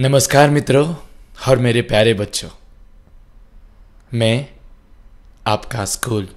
नमस्कार मित्रों और मेरे प्यारे बच्चों, मैं आपका स्कूल,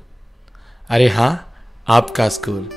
अरे हाँ आपका school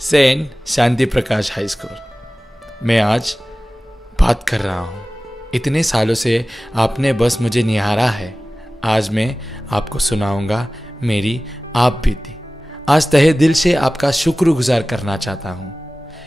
saint Shanti Prakash high school. मैं आज बात कर रहा हूँ। इतने सालों से आपने बस मुझे निहारा है। आज मैं आपको सुनाऊँगा मेरी आप बीती। आज तहे दिल से आपका शुक्रगुजार करना चाहता हूँ।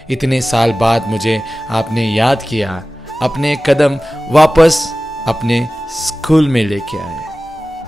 इतने साल बाद मुझे आपने याद किया अपने कदम वापस अपने स्कूल में लेके आए।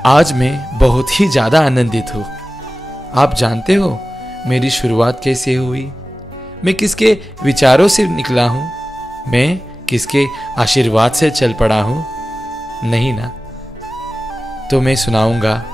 आज मैं बहुत ही ज़्यादा आनंदित हूँ। आप जानते हो मेरी शुरुआत कैसे हुई? मैं किसके विचारों से निकला हूँ? मैं किसके आशीर्वाद से चल पड़ा हूँ? नहीं ना। तो मैं सुनाऊँगा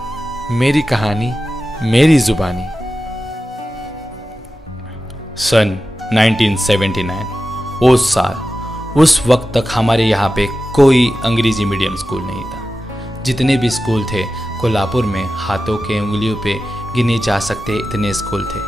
मेरी कहानी, मेरी जुबानी। सन 1979 उस साल। उस वक्त तक हमारे यहाँ पे कोई अंग्रेज़ी मीडियम स्कूल नहीं था। जितने भी स्कूल थे, कोल्हापुर में हाथों के उंगलियों पे गिने जा सकते इतने स्कूल थे।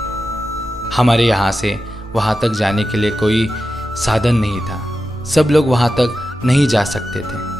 हमारे यहाँ से वहाँ तक जाने के लिए कोई साधन नहीं था। सब लोग वहाँ तक नहीं जा सकते थे।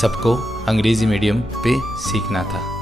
सबको अंग्रेज़ी मीडियम पे सीखना था।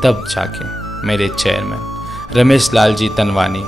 तब जाके मेरे चेयरमैन रमेश लाल जी तनवानी,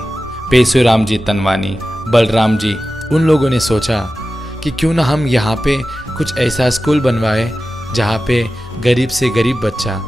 पेशुराम जी तनवानी, बलराम जी, उन लोगों ने सोचा कि क्यों ना हम यहाँ पे कुछ ऐसा स्कूल बनवाए जहाँ पे गरीब से गरीब बच्चा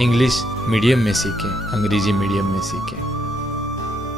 इंग्लिश मीडियम में सीखे, अंग्रेज़ी मीडियम में सीखे।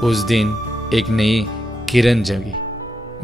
उस दिन एक नई किरण जगी,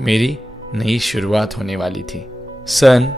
मेरी नई शुरुआत होने वाली थी, सन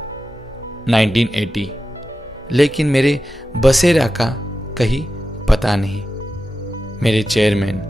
1980 लेकिन मेरे बसेरा का कहीं पता नहीं। मेरे चेयरमैन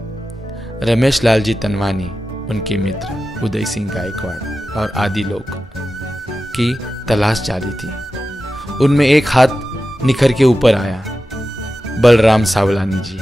रमेश लाल जी तनवानी उनके मित्र उदय सिंह गायकवाड़ और आदि लोग की तलाश जारी थी। उनमें एक हाथ निखर के ऊपर आया, बलराम सावलानी जी।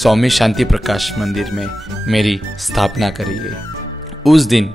स्वामी शांति प्रकाश मंदिर में मेरी स्थापना करी गई। उस दिन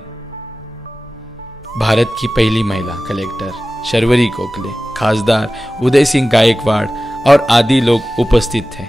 भारत की पहली महिला कलेक्टर शर्वरी गोखले, खासदार उदय सिंह गायकवाड़ और आदि लोग उपस्थित थे।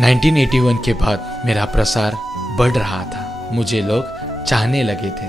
1981 के बाद मेरा प्रसार बढ़ रहा था। मुझे लोग चाहने लगे थे।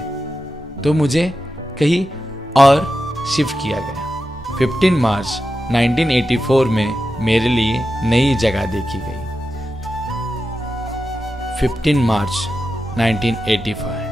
तो मुझे कहीं और शिफ्ट किया गया। 15 मार्च 1984 में मेरे लिए नई जगह देखी गई। 15 मार्च 1985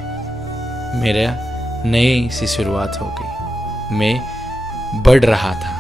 मेरा नई सी शुरुआत हो गई। मैं बढ़ रहा था।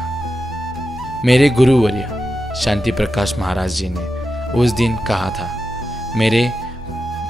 मेरे गुरुवर्य शांति प्रकाश महाराज जी ने उस दिन कहा था, मेरे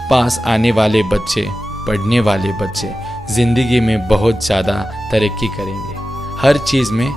पास आने वाले बच्चे, पढ़ने वाले बच्चे ज़िंदगी में बहुत ज़्यादा तरक्की करेंगे। हर चीज़ में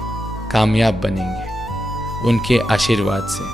कामयाब बनेंगे। उनके आशीर्वाद से।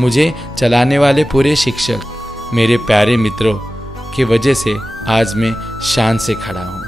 मुझे चलाने वाले पूरे शिक्षक, मेरे प्यारे मित्रों की वजह से आज मैं शान से खड़ा हूँ।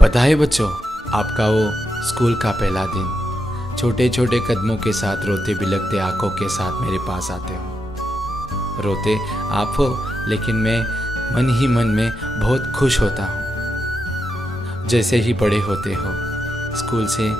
पता है बच्चों, आपका वो स्कूल का पहला दिन। छोटे छोटे कदमों के साथ, रोते बिलकते आँखों के साथ मेरे पास आते हो। रोते आप हो, लेकिन मैं मन ही मन में बहुत खुश होता हूँ। जैसे ही बड़े होते हो, स्कूल से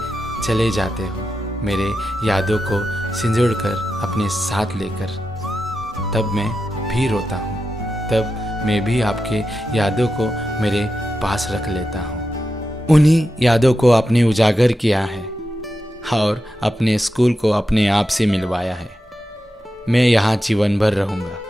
चले जाते हो, मेरे यादों को सिंजोड़ कर अपने साथ लेकर। तब मैं भी रोता हूँ। तब मैं भी आपके यादों को मेरे पास रख लेता हूँ। उन्हीं यादों को आपने उजागर किया है और अपने स्कूल को अपने आप से मिलवाया है। मैं यहाँ जीवन भर रहूँगा।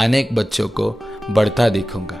अनेक बच्चों को बढ़ता देखूँगा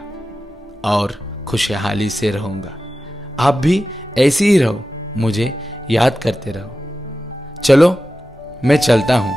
और खुशहाली से रहूँगा। आप भी ऐसे ही रहो, मुझे याद करते रहो। चलो, मैं चलता हूँ।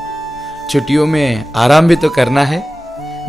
छुट्टियों में आराम भी तो करना है।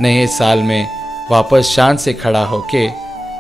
नए साल में वापस शान से खड़ा होके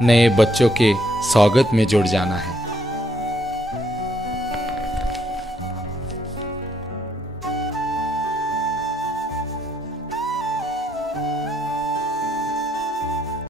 नए बच्चों के स्वागत में जुड़ जाना है।